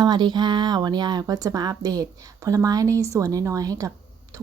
สวัสดีค่ะ วันนี้อายก็จะมาอัปเดตผลไม้ในสวนน้อยๆให้กับ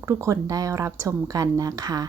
ทุกๆคนได้รับชมกันนะคะ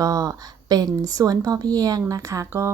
ก็เป็นสวนพอเพียงนะคะ ก็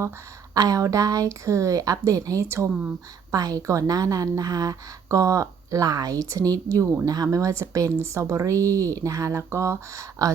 อายได้เคยอัปเดตให้ชมไปก่อนหน้านั้นนะคะ ก็หลายชนิดอยู่นะคะ ไม่ว่าจะเป็นสตรอเบอรี่นะคะ แล้วก็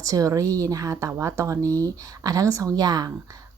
เชอร์รี่นะคะ แต่ว่าตอนนี้อะทั้งสองอย่าง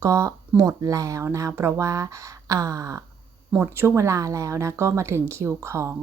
ก็หมดแล้วนะคะ เพราะว่าอ่า หมดช่วงเวลาแล้วนะ ก็มาถึงคิวของ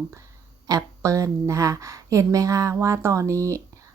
แอปเปิลนะคะ เห็นไหมคะว่าตอนนี้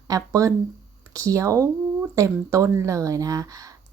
แอปเปิลเขียวเต็มต้นเลยนะคะ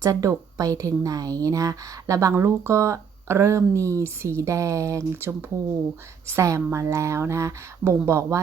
จะดกไปถึงไหนนะคะแล้วบางลูกก็เริ่มมีสีแดง ชมพูแซมมาแล้วนะคะบ่งบอกว่า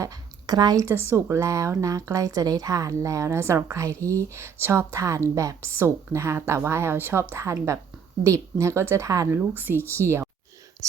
ใกล้จะสุกแล้วนะ ใกล้จะได้ทานแล้วนะสำหรับใครที่ชอบทานแบบสุกนะคะ แต่ว่าแอลชอบทานแบบดิบเนี่ยก็จะทานลูกสีเขียว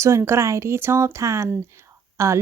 ส่วนใครที่ชอบทาน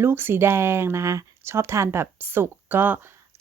ลูกสีแดงนะคะชอบทานแบบสุกก็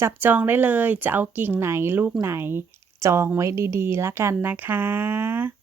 จับจองได้เลยจะเอากิ่งไหนลูกไหนจองไว้ดีๆแล้วกันนะคะ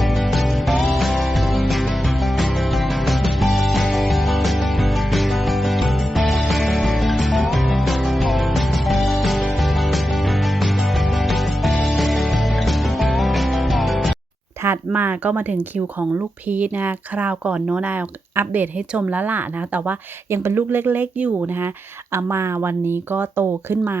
ถัดมาก็มาถึงคิวของลูกพีชนะคะคราวก่อนโน้นอายอัปเดตให้ชมแล้วล่ะนะ แต่ว่ายังเป็นลูกเล็กๆอยู่นะคะอ่ามาวันนี้ก็โตขึ้นมา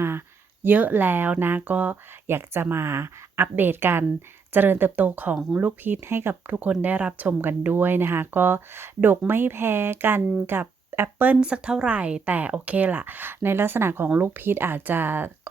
เยอะแล้วนะ ก็อยากจะมาอัปเดตกันเจริญเติบโตของลูกพีชให้กับทุกคนได้รับชมกันด้วยนะคะ ก็ดกไม่แพ้กันกับแอปเปิลสักเท่าไหร่ แต่โอเคล่ะในลักษณะของลูกพีชอาจจะ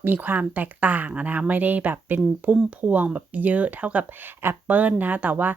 มีความแตกต่างนะคะไม่ได้แบบเป็นพุ่มพวงแบบเยอะเท่ากับแอปเปิลนะคะแต่ว่า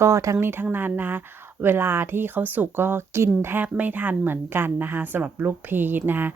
ก็ทั้งนี้ทั้งนั้นนะคะเวลาที่เขาสุกก็กินแทบไม่ทันเหมือนกันนะคะสำหรับลูกพีชนะคะ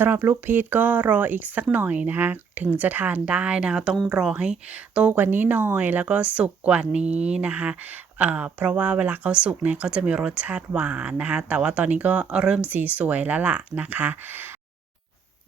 สำหรับลูกพีชก็รออีกสักหน่อยนะคะ ถึงจะทานได้นะคะต้องรอให้โตกว่านี้หน่อย แล้วก็สุกกว่านี้นะคะเเพราะว่าเวลาเขาสุกเนี่ยเขาจะมีรสชาติหวานนะคะ แต่ว่าตอนนี้ก็เริ่มสีสวยแล้วล่ะนะคะ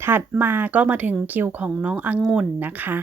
ถัดมาก็มาถึงคิวของน้ององุ่นนะคะ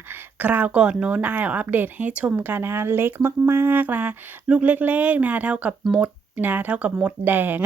คราวก่อนโน้นอายเอาอัปเดตให้ชมกันนะคะเล็กมากๆนะคะลูกเล็กๆนะคะเท่ากับมด นะ เท่ากับมดแดง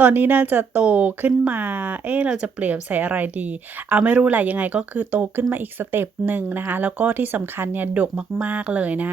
ตอนนี้น่าจะโตขึ้นมา เอ๊ะเราจะเปรียบใส่อะไรดี เอาไม่รู้แหละยังไงก็คือโตขึ้นมาอีกสเต็ปหนึ่งนะคะ แล้วก็ที่สำคัญเนี่ยดกมากๆเลยนะ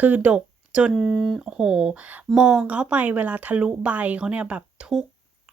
คือดกจนโอ้โฮมองเข้าไปเวลาทะลุใบเขาเนี่ยแบบทุก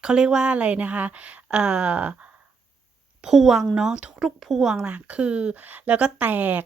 เขาเรียกว่าอะไรนะคะเอ่อพวงเนาะทุกๆพวงน่ะคือ แล้วก็แตก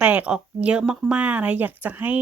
แตกออกเยอะมากๆนะอยากจะให้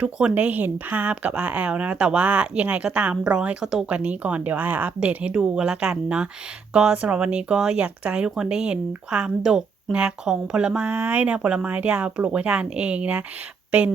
ทุกคนได้เห็นภาพกับ RL นะคะแต่ว่ายังไงก็ตามรอให้เขาโตกว่านี้ก่อนเดี๋ยวอายอัปเดตให้ดูก็แล้วกันเนาะก็สำหรับวันนี้ก็อยากจะให้ทุกคนได้เห็นความดก นะของผลไม้นะผลไม้ที่อาปลูกไว้ทานเองนะเป็น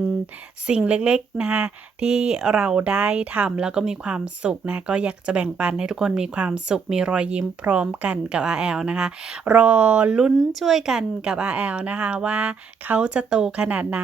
สิ่งเล็กๆนะคะที่เราได้ทำแล้วก็มีความสุขนะก็อยากจะแบ่งปันให้ทุกคนมีความสุขมีรอยยิ้มพร้อมกันกับ RL นะคะ รอลุ้นช่วยกันกับ RL นะคะว่าเขาจะโตขนาดไหน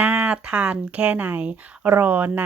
น่าทานแค่ไหน รอใน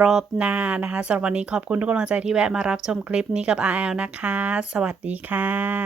รอบหน้านะคะสำหรับวันนี้ขอบคุณทุกกำลังใจที่แวะมารับชมคลิปนี้กับ RL นะคะ สวัสดีค่ะ